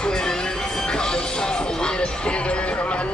Twitter. Couple talk with a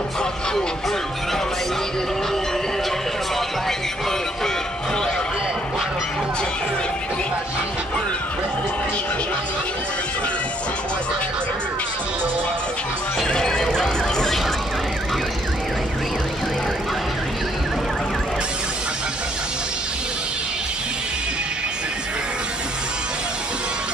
thug. I need a new nigga. A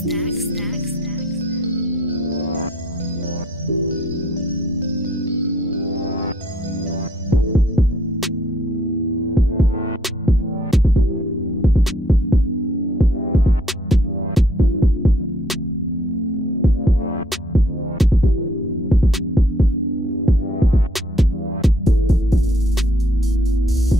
Stacks, stacks.